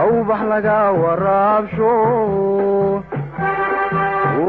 awbax laga waraabsho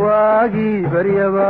waagii baryaba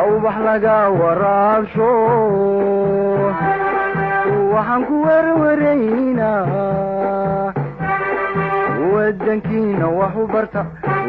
awbax laga waraabsho waxaan ku werwaraynaa wadankiina wax barta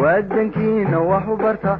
wadankiina wax barta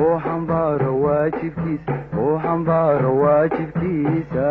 oo xambaaro waajibkiisa oo xambaaro waajibkiisa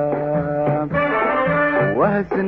wahadsan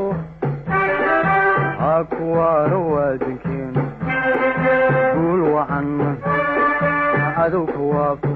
ha kuwaaro waadankeenu guul wacan cadowka waabto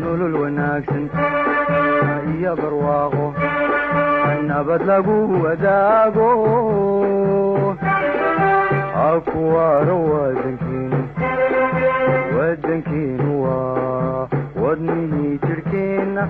nolol wanaagsan iyo barwaaqo nabad lagu wadaago ha kuwaaro waadankeenu wadankeenu waa wadnihii jirhkeenna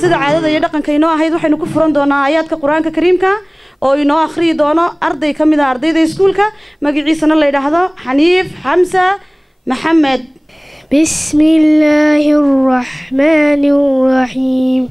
sida caadada iyo dhaqanka inoo ahayd waxaynu ku furan doonaa aayaadka qur'aanka kariimka oo inoo akhriyi doono arday ka mid a ardayda iskuulka. Magiciisana la yidhaahdo xaniif xamsa maxamed. Bismi illaahi araxmaani araxiim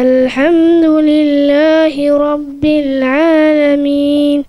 alxamdu lilaahi rabbi alcaalamiin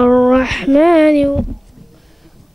araxmaani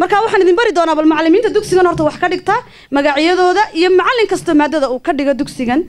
Marka waxaan idin bari doonaa bal macalimiinta dugsigan horta wax ka dhigta magacyadooda iyo macalin kasta maadada uu ka dhiga dugsigan.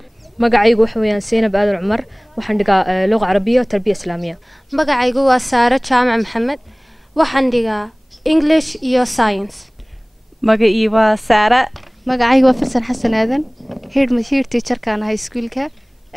Magacaygu waxa weeyaan seynab aadan cumar waxaan dhigaa luqa carabiya tarbiya islaamiya. Magacaygu waa saare jaamac maxamed waxaan dhigaa english iyo science. Magacii waa saara magacaygu waa firsan xasan aadan hiir hiir teacherkaan ahay iskuulka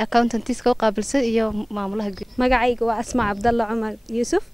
accountantiska u qaabilsan iyo maamulaha guud magacayga waa asmaa cabdalla cumar yuusuf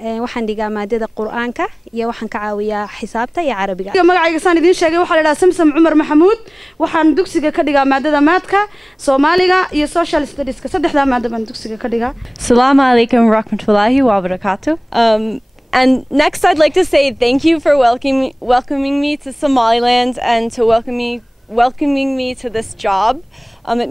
waxaan dhigaa maadada qur'aanka iyo waxaan ka caawiyaa xisaabta iyo carabiga. Magacayga saan idiin sheegay waxaa la dhahaa samsam cumar maxamuud. Waxaan dugsiga ka dhigaa maadada maadka soomaaliga iyo social studieska. Saddexdaa maado baan dugsiga ka dhigaa. Salaamu calaykum waraxmatullaahi wabarakaatu um, And next, I'd like to say thank you for welcoming, welcoming me to Somaliland and to welcoming, welcoming me to this job. Um, it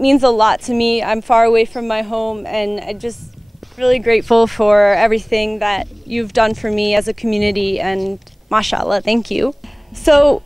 means a lot to me. I'm far away from my home, and I'm just really grateful for everything that you've done for me as a community. And mashallah, thank you. So,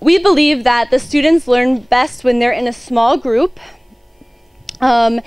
we believe that the students learn best when they're in a small group. Um,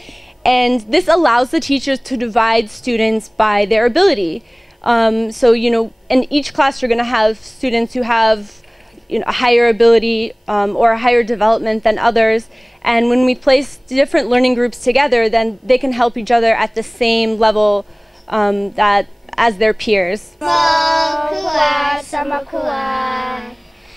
and this allows the teachers to divide students by their ability. Um, so, you know, in each class, you're going to have students who have you know, a higher ability um, or a higher development than others. And when we place different learning groups together, then they can help each other at the same level um, that as their peers.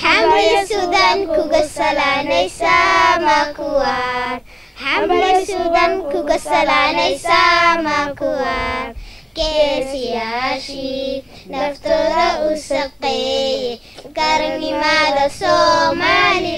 Hamle Sudan kugasalanay sama makuar Hamle Sudan kugasalanay sa makuar Kesiyashi Naftura usakay Karang imada Somaliland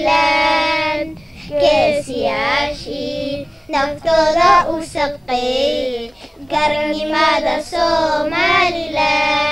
Kesiyashi Naftura usakay Karang imada Somaliland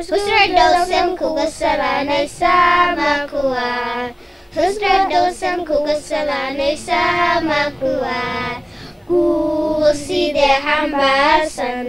somalilan husra dhowsan kuga salaanaysaa makuwa husra dhowsan kuga salaanaysaa makuwa kuu sidee xambaarsan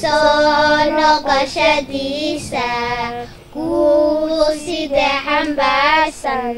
soo noqoshadiisa kuu sidee xambaarsan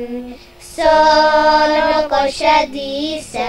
soo noqoshadiisa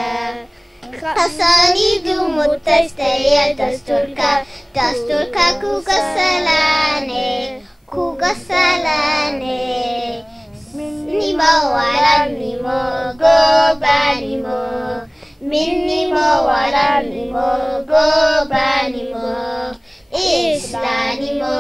Ka sani du mutas te ja tas turka, tas turka kuka salane, kuka salane. Minni mo waran ni mo go bani mo, minni mo waran ni mo go bani mo, islani mo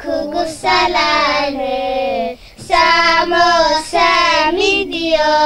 kuku salane. Samo sami dio,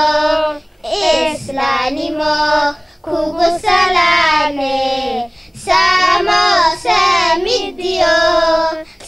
islani mo. Kugu salaane samo samidiyo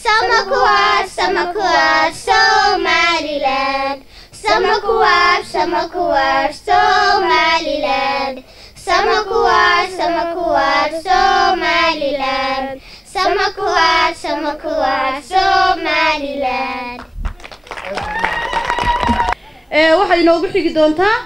samakuwa samakuwa somaliland. Samakuwa samakuwa somaliland. Samakuwa somaliland. Samakuwa samakuwa somaliland. Ee waxay inoogu xigi doontaa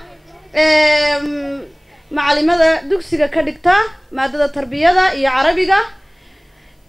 macalimada dugsiga ka dhigta maadada tarbiyada iyo carabiga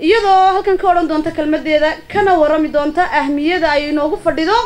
iyadoo halkan ka odhan doonta kelmadeeda kana warami doonta ahmiyada ay inoogu fadhido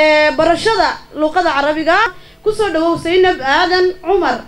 ee barashada luqada carabiga kusoo dhawow zaynab aadan cumar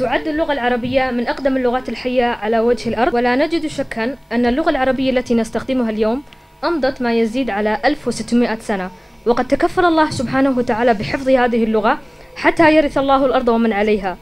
تعد اللغة العربية من أقدم اللغات الحية على وجه الأرض ولا نجد شكا أن اللغة العربية التي نستخدمها اليوم أمضت ما يزيد على 1600 سنة وقد تكفل الله سبحانه وتعالى بحفظ هذه اللغة حتى يرث الله الأرض ومن عليها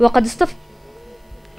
وقد اصطف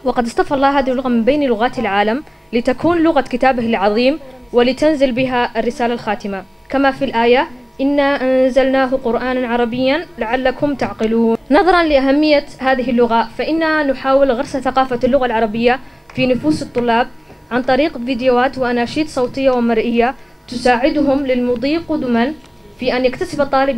وقد اصطفى الله هذه اللغة من بين لغات العالم لتكون لغة كتابه العظيم ولتنزل بها الرسالة الخاتمة. كما في الآية إنا أنزلناه قرآنا عربيا لعلكم تعقلون. نظرا لأهمية هذه اللغة فإننا نحاول غرس ثقافة اللغة العربية في نفوس الطلاب عن طريق فيديوهات وأناشيد صوتية ومرئية تساعدهم للمضي قدما في أن يكتسب الطالب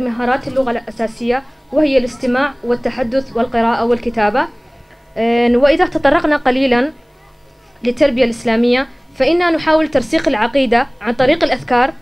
مهارات اللغة الأساسية وهي الاستماع والتحدث والقراءة والكتابة. آه، وإذا تطرقنا قليلا للتربية الإسلامية فإننا نحاول ترسيخ العقيدة عن طريق الأذكار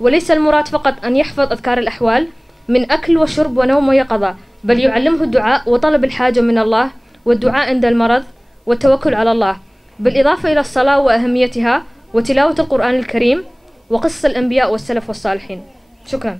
وليس المراد فقط أن يحفظ أذكار الأحوال من أكل وشرب ونوم ويقظة بل يعلمه الدعاء وطلب الحاجة من الله والدعاء عند المرض والتوكل على الله. بالإضافة إلى الصلاة وأهميتها وتلاوة القرآن الكريم وقصص الأنبياء والسلف والصالحين. شكرا.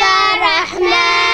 يا رحمن.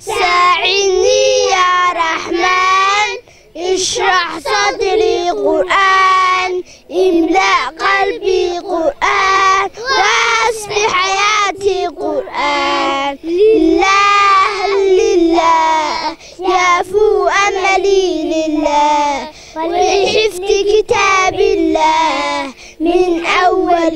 ساعدني يا رحمن. اشرح صدري قرآن املأ قلبي قرآن واسق حياتي قرآن. لله لله يافو أملي لله. ولحفظ كتاب الله من أول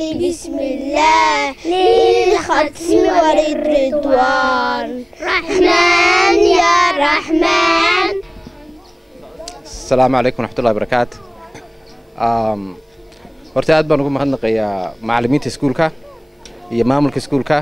بسم الله للختم وللرضوان رحمن يا رحمن asalaamu calaykum waraxmatullahi barakaatu Um, horta aad baan ugu mahadnaqayaa macallimiinta iskuulka iyo maamulka iskuulka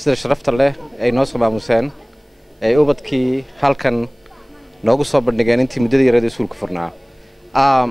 sida sharafta leh ay noo soo maamuseen ay ubadkii halkan noogu soo bandhigeen intii muddada yareeda iskuulka furnaa Um,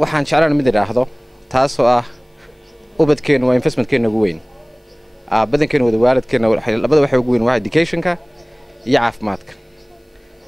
waxaan jeclaan mid idhaahdo taasoo ah ubadkeennu waa investmentkeenna ugu weyn. Ah, badankeena wada waalidkeenna waxay- labada waxa ugu weyn waa educationka iyo caafimaadka.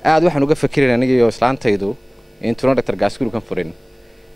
Aad waxaan uga fakerayn aniga iyo islaantaydu intuuna dhaktar gaaskuulkan furin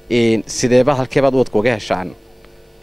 in sideeba halkeebaad ubadka uga heshaan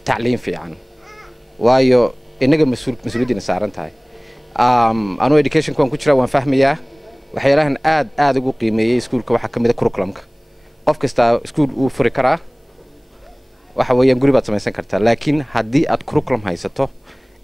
tacliin fiican. Waayo innaga mas'uul mas'uuliyaddiina saaran tahay. Anugu educationka ku jiraa waan fahmayaa waxyaalahan aad aad ugu qiimeeyey iskuulka waxaa ka mid a curriculumka. Qof kastaa iskuul uu furi karaa waxa weeyaan guri baad samaysan kartaa. Laakiin haddii aad curriculum haysato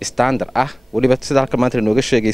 standard ah weliba sida halka maanta nooga sheegay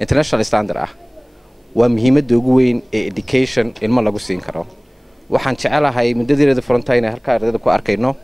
international standard ah waa muhiimadda ugu weyn ee education ilmo lagu siin karo. Waxaan jecelahay muddadeeda furanta inay halka ardayda ku arkayno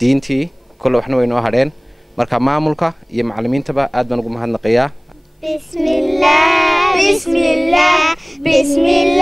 diintii kolle waxna waynoo hadheen marka maamulka iyo macalimiintaba aad baan ugu mahadnaqayaa. Bismillah.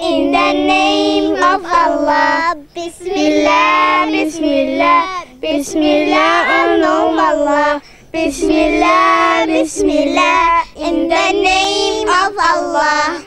In the name of Allah, Bismillah, Bismillah, Bismillah, oh Anom Allah, Bismillah, Bismillah, in the name of Allah.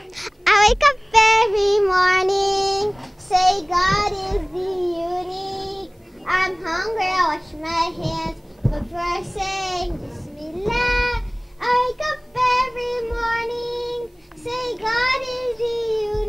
I wake up every morning, say God is the unique. I'm hungry, I wash my hands before saying Bismillah. I wake up every morning, say God is the unique.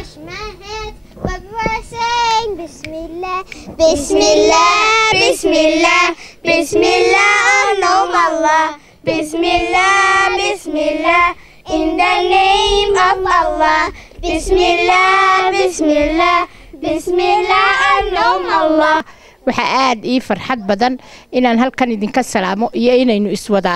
I'm hungry, I wash my hands before I say Bismillah. Bismillah, Bismillah, Bismillah, oh no, Allah. Bismillah, Bismillah, in the name of Allah. Bismillah, Bismillah, Bismillah, oh no, Allah. waxaa aad ii farxad badan inaan halkan idinka salaamo iyo inaynu iswada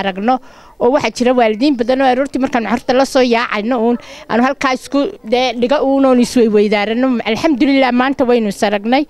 aragno oo waxaa jira waalidiin badan oo aroortii markaan horta la yaacayno uun aanu halkaa isku dee dhiga uunoon isweyweydaarano alxamdulilah maanta waynu is aragnay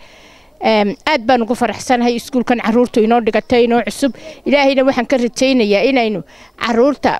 baan ugu faraxsanahay iskuulkan caruurtu inoo dhigatay inoo cusub. Ilaahayna waxaan ka rajaynayaa inaynu carruurta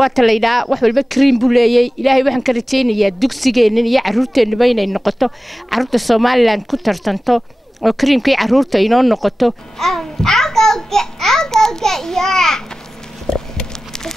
waata laydhaa wax walba kriim buu leeyay. Ilaahay waxaan ka rajaynayaa dugsigeennan iyo caruurteennuba inay noqoto. Caruurta somalilan ku tartanto oo kriimkii carruurta inoo noqoto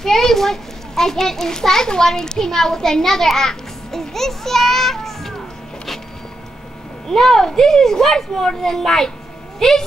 fairy went again inside the water and came out with another axe. Is this your axe? No, this is worth more than mine. This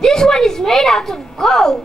this one is made out of gold.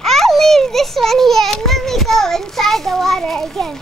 I'll leave this one here and let me go inside the water again.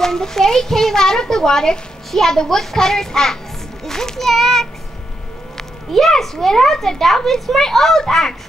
When the fairy came out of the water, she had the woodcutter's axe. Is this your axe? Yes, without a doubt, it's my old axe.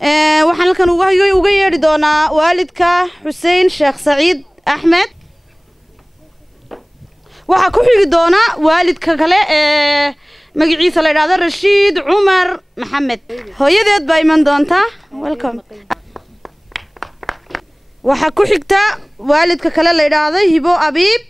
Ee, waxaan halkan uga uga yeedhi doonaa waalidka xuseen sheekh saciid axmed. Waxaa ku xigi doona waalidka kale ee magaciisa la idhaahdo rashiid cumar maxamed. Hooyadeed baa iman doontaa welcome. Waxaa ku xigta waalidka kale la idhaahdo hibo abiib.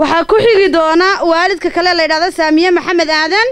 Waxaa ku xigi doona waalidka kale la idhaahdo saamiye maxamed aadan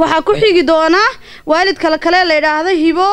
waxaa ku xigi doona waalid kale kale la idhaahdo hibo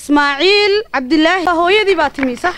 ismaaciil cabdilaahi hooyadii baa timi sax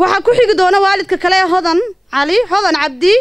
waxaa ku xigi doona waalidka kale hodan cali hodan cabdi.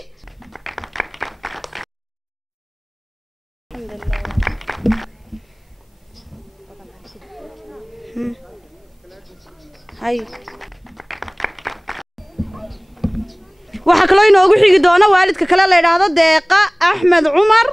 Waxaa kaloo inoogu xigi doona waalidka kale la idhaahdo deeqa axmed cumar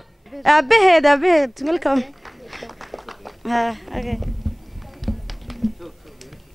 aabaheed aabaheed. Welcome. Ha okay.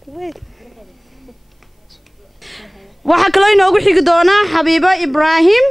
Wait. waxaa kaloo inoogu xigi doona xabiibo ibraahim.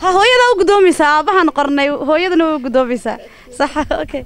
Ha hooyada u guddoomaysaa aabahan qornay. Hooyadana u guddoomaysaa sax okay.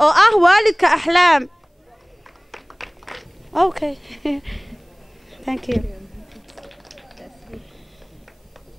Oo ah waalidka axlaam. Okay. Thank you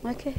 okay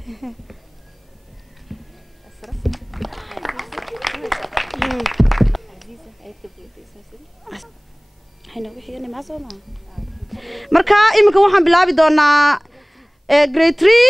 marka iminka waxaan bilaabi doonaa grade three.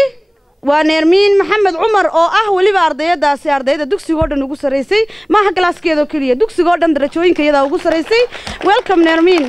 Waa neermiin maxamed cumar oo ah weliba ardayadaasi ardayda dugsigoo dhan ugu saraysay maaha galaaskeedoo keliya dugsigoo dhan darajooyinka iyadaa ugu saraysay welcome neermiin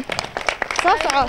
soo soco.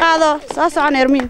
Qaado soo soco neermiin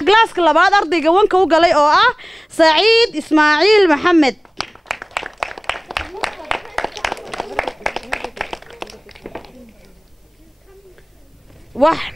كلاس كلابات أرضي قوانك وقالي أو آه سعيد إسماعيل محمد واحد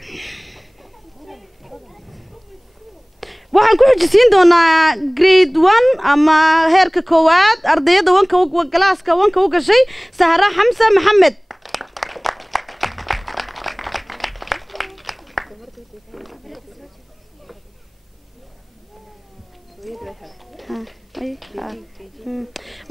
waxaan ku xujisiin doonaa grade one ama heerka koowaad ardayada wanka galaaska wanka u gashay sahra xamse maxamed.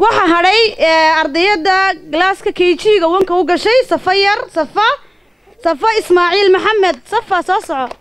Waxaa hadhay ardayada galaaska kg-ga wanka u gashay safa yar safa safa ismaaciil maxamed. Safa soo soco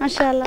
allah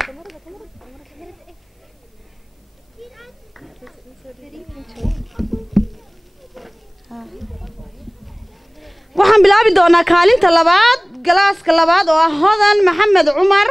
waxaan bilaabi doonaa kaalinta labaad galaaska labaad oo ah hodan maxamed cumar.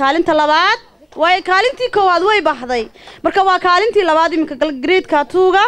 Kaalinta labaad waayo kaalintii koowaad way baxday. Marka waa kaalintii labaad iminka gradeka tuuga.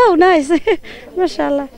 Oh nice. Maasha allah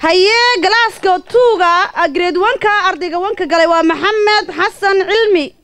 هيا غلاسكو توغا أجريد وانكا. ارديغا وانكا. غلاي محمد حسن علمي.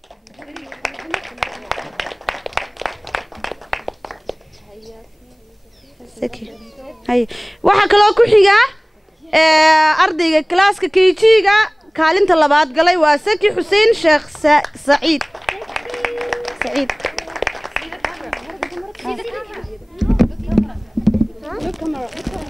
سكي. هيا. واحا كلاو كوحيغا آه، ارديغا كلاسكا كيتيغا كالين طلبات غلاي واسكي حسين شيخ سعيد سعيد Look at the camera. Look at the camera.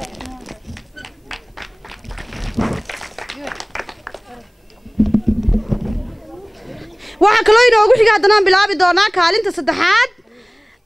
Waxaa kaloo inoogu xiga haddanaan bilaabi doonaa kaalinta saddexaad.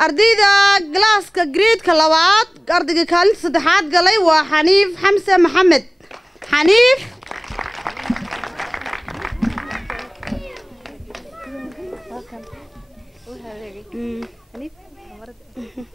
Ardayda galaaska gradeka labaad ardayga kaalinta saddexaad galay waa xaniif xamse maxamed. Xaniif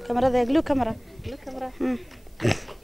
kamarada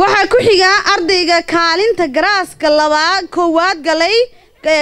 waxaa ku xiga ardayga kaalinta garaaska labaad koowaad galay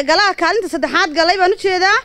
galaha kaalinta saddexaad galay baan u jeedaa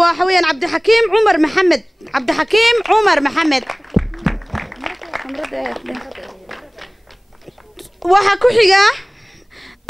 waxa weeyaan cabdixakiim cumar maxamed. Cabdixakiim cumar maxamed. Waxaa ku xiga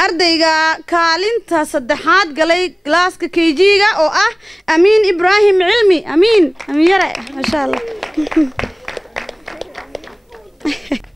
ardayga kaalinta saddexaad galay galaaska kg-ga oo ah amiin ibraahim cilmi. Amiin amiin yare maasha allah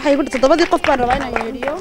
waxay igu toddobadii qof baan rabaa inaan yeedhiyo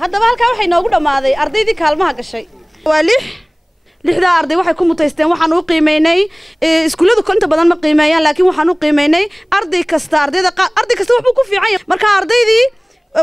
haddaba halkaa waxay noogu dhammaaday ardaydii kaalmaha gashay. Waa lix lixdaa arday waxay ku mutaysteen waxaan u qiimeynay iskuulladu inta badan ma qiimeeyaan laakiin waxaan u qiimeynay arday kasta ardayda arday kasta waxbuu ku fiican yahay. Marka ardaydii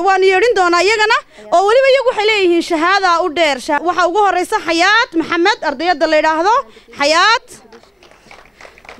waan yeedhin doonaa iyagana oo weliba iyagu waxay leeyihiin shahaada u dheer. Waxaa ugu horeysa xayaat maxamed ardayada la yidhaahdo xayaat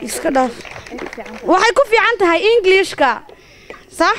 iska dhaaf. Waxay ku fiican tahay englishka sax?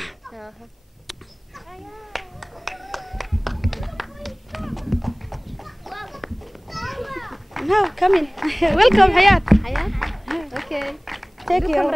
No coming welcome hayat. Hayat? Okay. Take your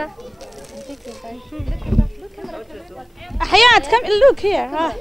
hayat come look here. Huh? Ah.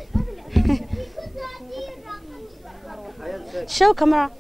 show camera.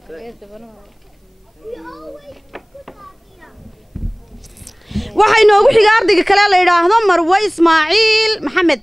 Waxay noogu xiga ardayga kale la yidhaahdo marwe ismaaciil maxamed.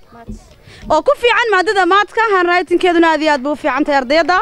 Oo ku fiican maadada maadka handwritingkeeduna aad iyo aad bay u fiican tahay ardayada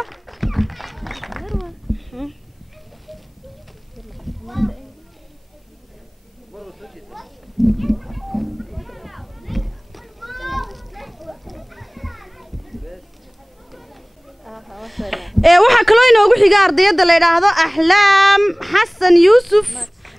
waxaa kaloo inoogu xiga ardayada la yidhaahdo axlaam xasan yuusuf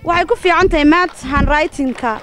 waxay ku fiican tahay math handwritingka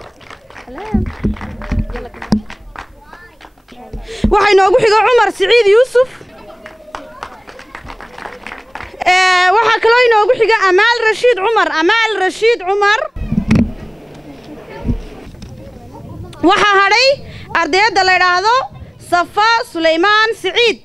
waxaa inoogu xigo cumar siciid yuusuf? Waxaa kaloo inoogu xiga amaal rashiid cumar amaal rashiid cumar waxaa hadhay ardayadda la idhaahdo safa sulaymaan siciid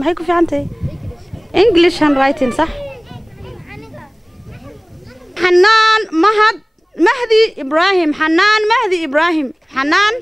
maxay ku fiican tahay English handwriting صح حنان مهد مهدي إبراهيم حنان مهدي إبراهيم حنان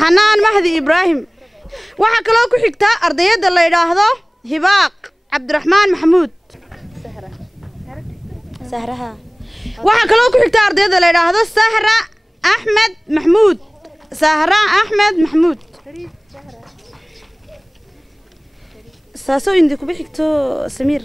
حنان مهدي إبراهيم waxaa kaloo ku xigta ardayada la yidhaahdo hibaaq cabdiraxmaan maxamuud sahraha waxaa kaloo ku xigta ardayada la yidhaahdo sahra axmed maxmuud sahra axmed maxmuud saasoo indi kuba xigto samiir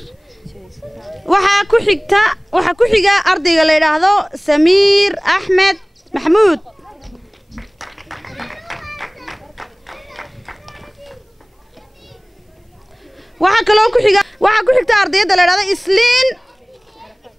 waxaa ku xigta waxaa ku xiga ardayga la yidhaahdo samiir axmed maxmuud waxaa kaloo ku xiga waxaa ku xigta ardayada la yidhahdo isliin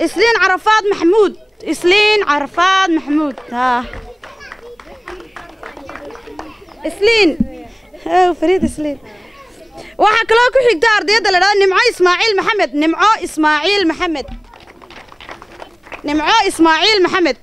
isliin carafaad maxmuud isliin carafaad maxmuud ha isliin. Fariid isliin waxaa kaloo ku xigta ardayada la dhahdo nimco ismaaciil maxamed. Nimco ismaaciil maxamed. Nimco ismaaciil maxamed.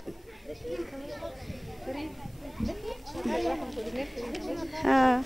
Waxaa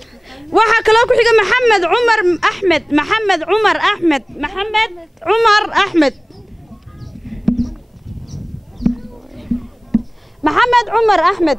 waxaa kaloo ku xiga maxamed cumar axmed maxamed cumar axmed maxamed cumar axmed maxamed cumar axmed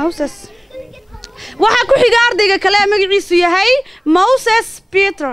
moses. Waxaa ku xiga ardayga kale magaciisu yahay moses peter.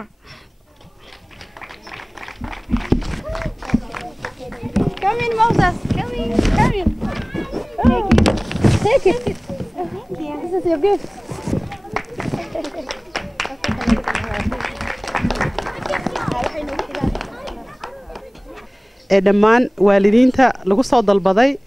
Ee dhammaan waalidiinta lagu soo dalbaday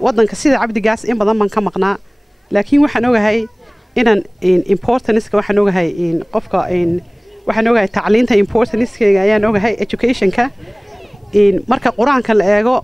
waddanka sida cabdigaas in badan baan ka maqnaa laakiin waxaan ogahay inaan importanceka waxaan ogahay qofka waxaan ogahay tacliinta importancekeyga ayaan ogahay educationka. Marka qur'aanka la eego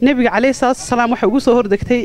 nebiga calayhi salaatu wasalaam waxay ugu soo hordegtay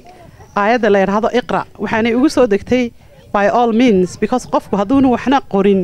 aayadda la yidhaahdo iqra. Waxaanay ugu soo degtay by all means because qofku hadduuna waxna qorin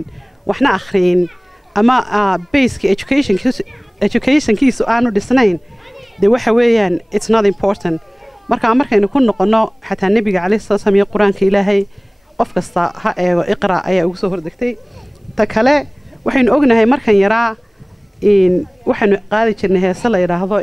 waxna akhriyin ama baska educationkiisu educationkiisu aanu dhisnayn. Dee waxa weeyaan it's not important marka markaynu ku noqonno xataa nebiga wasalaam iyo qur'aanka ilaahay qof kasta ha eego iqra ayaa ugu soo hordegtay. Ta kale waxaynu ognahay markan yaraa waxaanu qaadi jirnay heese la yidhaahdo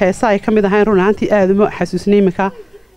heese ay ka mid ahayn run ahaantii aada uma xasuusnay iminka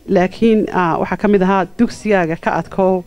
laakiin waxaa ka mid ahaa dugsigaaga ka adkow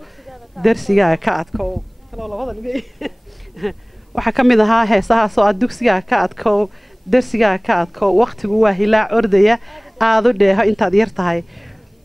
darsigaaga ka adkow. Waxaa ka mid ahaa heesahaasoo aad dugsigaaga ka adkow darsigaaga ka adkow wakhtigu waa hilaac ordaya aada u dheeho intaad yar tahay.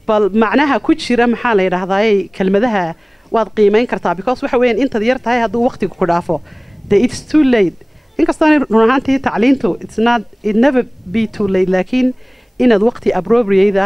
Bal macnaha ku jira maxaa la yidhaahdaayey kelmadaha waad qiimayn kartaa because waxa weeyaan intaad yar tahay hadduu wakhtigu ku dhaafo. De it's too late. Inkastoona run ahaantii tacliintu it never be too late laakiin inaad waqti appropriate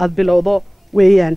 aad bilowdo weeyaan.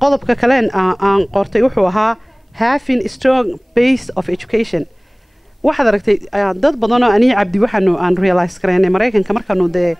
Qodobka kaleen aan qortay wuxuu ahaa having strong base of education waxaad aragtay dad badanoo anii cabdi waxaanu aan realize garaynay maraykanka markaanu dee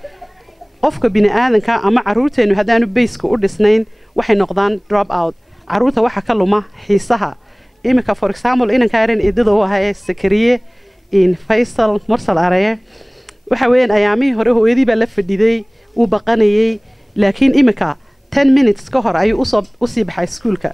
qofka bini aadanka ama caruurteennu haddaanu baseka u dhisnayn waxay noqdaan drop out. Caruurta waxa ka luma xiisaha. Iminka for example inanka aren eedada u ahaye sakariye faysal mursal areye waxa weeyaan ayaamihii hore hooyadii baa la fadhiday uu baqanayey laakiin iminka ten minutes ka hor ayuu u soo u sii baxay iskuulka.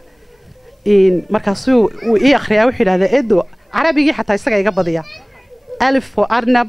Markaasuu uu ii akhriyaa wuxuu yidhahdaa edo carabigii xataa isaga iga badiya alif for arnab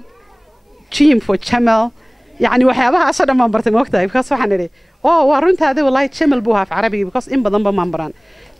jim for jamal. Yacni waxyaabahaasoo dhan baan bartay moogtahay because waxaan idhi oo waa runtaadi wallahi jamal buu haaf carabigii because in badanba maan baran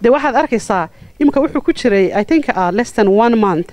dee waxaad arkaysaa imika wuxuu ku jiray i think uh, less than one month.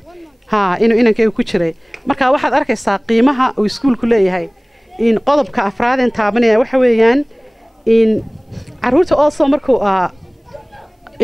Ha inuu inankayga ku jiray. Marka waxaad arkaysaa qiimaha uu iskuulku leeyahay. In qodobka afraadeen taabanaya waxa weeyaan in carruurta also markuu uh,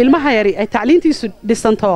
ilmaha yari ay tacliintiisu dhisanto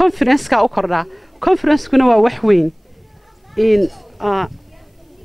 confidenceka u kordhaa confidencekuna waa wax weyn. In uh,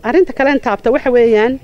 arrinta kalen taabta waxa weeyaan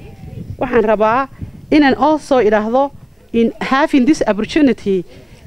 waxaan rabaa inaan also idhaahdo in having this opportunity.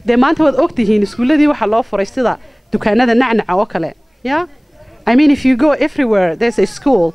Dee maanta waad ogtihiin iskuulladii waxaa loo furay sida dukaanada nacnaca oo kale yeah? I mean if you go everywhere there's a school.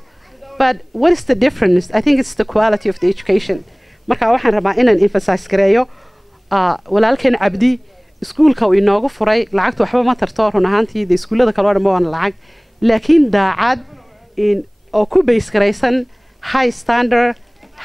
But what is the difference? I think it's the quality of the education. Marka waxaan rabaa inaan emphasize gareeyo uh, walaalkeen cabdi iskuulka uu inoogu furay lacagtu waxba ma tarto run ahaantii de iskuullada kaloo dhan waana lacag. Laakiin daacad oo ku base garaysan high standard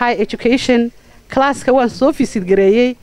high education classka waan soo visit gareeyey.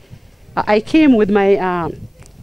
I came with my um,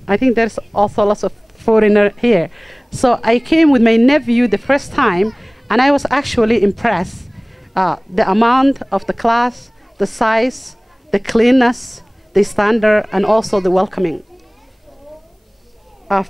I think there's also lots of foreigner here. So I came with my nephew the first time and I was actually impressed. Uh, the amount of the class the size the cleanness the standard and also the welcoming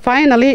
finally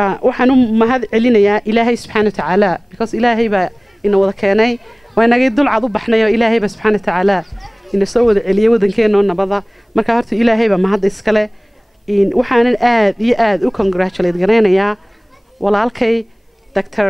uh, waxaan u mahad celinayaa ilaahay subxaana watacaala because ilaahay baa ina wada keenay. Waa inagay dulcad u baxnay oo ilaahay baa subxaana watacaala ina soo wada celiyay waddankeenoo nabada. Marka horta ilaahay baa mahadda iskale. Waxaanan aad iyo aad u congratulate garaynayaa walaalkay doctor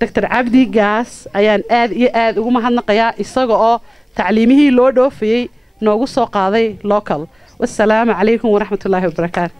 doctor cabdi gaas ayaan aad iyo aad ugu mahadnaqayaa isaga oo tacliimihii loo dhoofayey noogu soo qaaday local wasalaamu calaykum waraxmat ullaahi wabarakaatu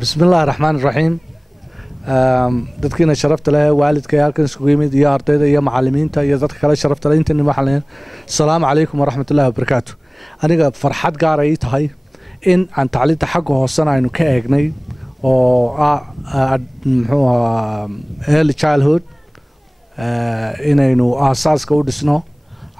bismi illaahi raxmaan raxiim ehm, dadkiina sharafta leh waalidka halkan iskugu yimid iyo ardayda iyo macalimiinta iyo dadka kale sharafta leh intan waxaan leeyahay asalaamu calaykum waraxmat ullaahi wabarakaatu aniga farxad gaar ay tahay in aan tacliinta xagga hoosena aynu ka eegnay oo ah, ah muxuu ahaa early childhood eh, inaynu aasaaska u dhisno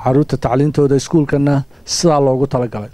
carruurta tacliintooda iskuulkana sidaa loogu talagalay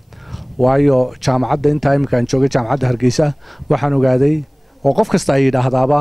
waayo jaamacadda intaa iminka aan joogay jaamacadda hargeysa waxaan ogaaday oo qof kasta ay yidhaahdaaba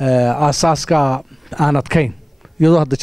eh, aasaaska aan adkayn. Iyadoo hadda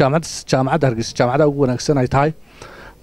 jaamacadda hargeysa jaamacadaha ugu wanaagsan ay tahay.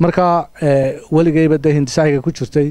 Marka eh, weligayba dee hindisahayga ku jirtay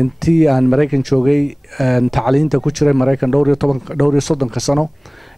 intii aan maraykan joogay een, tacliinta ku jiray maraykan dhowr iyo soddonka sano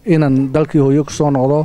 inaan dalkii hooyo ku soo noqdo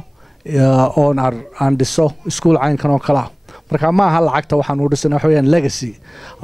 eh, oon aan dhiso iskuul caynkan oo kale ah marka ma aha lacagta waxaan u dhisana waxa weyaan legacy.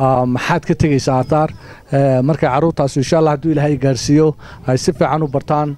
Ah, maxaad ka tegaysaa aataar Eh, markay caruurtaas insha allah hadduu ilaahay gaarsiiyo ay si fiican u bartaan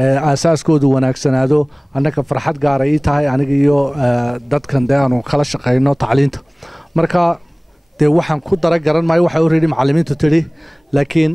eh, aasaaskoodu wanaagsanaado annaga farxad gaara ii tahay aniga iyo eh, dadkan dee aanu kala shaqayno tacliinta. Marka dee waxaan ku dara garan maayo waxa already macallimiintu tidhi laakiin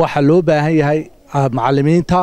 waxa loo baahan yahay ah, macallimiinta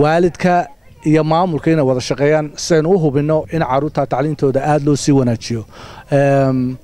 waalidka iyo maamulka inay wada shaqeeyaan sidaynu u hubinno in carruurta tacliintooda aada loo sii wanaajiyo. Em,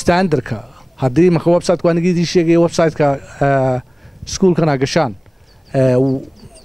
standardka haddii marka websiteka anigii idiin sheegaya websiteka eh, iskuulkan ha gashaan eh,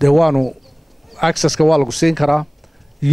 dee waanu accesska waa lagu siin karaa.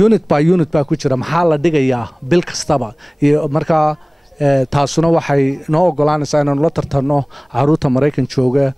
Unit by unit baa ku jira maxaa la dhigayaa bil kastaba. Iyo markaa eh, taasuna waxay noo ogolaanaysaa inaanu la tartanno carruurta maraykan jooga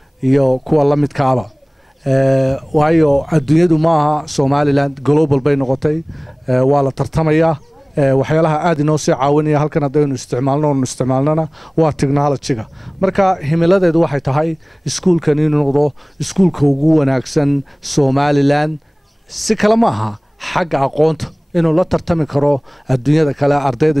iyo kuwa la midkaaba. Eh, waayo adduunyadu ma aha somaliland global bay noqotay. Eh, waa la tartamayaa Eh, waxyaalaha aada inoo sii caawinaya halkan haddaynu isticmaalno oonu isticmaalnona waa technologyga. Marka himiladeedu waxay tahay iskuulkan inuu noqdo iskuulka ugu wanaagsan somaliland. Si kale ma aha xagga aqoonta inuu la tartami karo adduunyada kale ardayda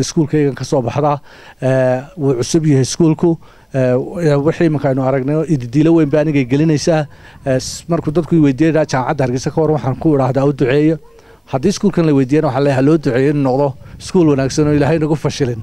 iskuulkaygan ka soo baxda. Eh, wuu cusub yahay iskuulku. Eh, wixii imanka aynu aragnay ididiilo weyn ba anigay gelinaysaa. Eh, markuu dadku i weydiinaya jaamacadda hargeysa ka hor waxaan ku idhaahdaa u duceeyo. Haddii iskuulkan la weydiiyana waxaa leeyahay loo duceeyo inuu noqdo iskuul wanaagsan oo ilaahay nagu fashilin.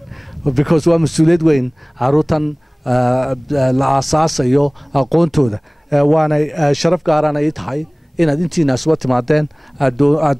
Because waa mas'uuliyad weyn caruurtan eh, la aasaasayo aqoontooda. Eh, waana eh, sharaf gaarana ii tahay inaad intiina isuba timaadeen aad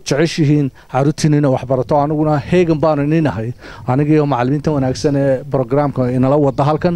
jeceshihiin caruurtiina inay waxbarato. Aniguna heegan baanu ininahay anigiyo macallimiinta wanaagsan ee programka inala wada halkan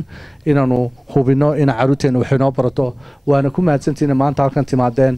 inaanu hubino ina caruurteena wax inoo barato. Waana ku mahadsantihiin maanta halkan timaadeen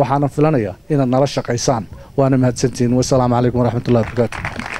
waxaana filanaya inaad nala shaqaysaan. Waana mahadsantihiin. Wasalaamu calaykum waraxmatullahi wabarakaatu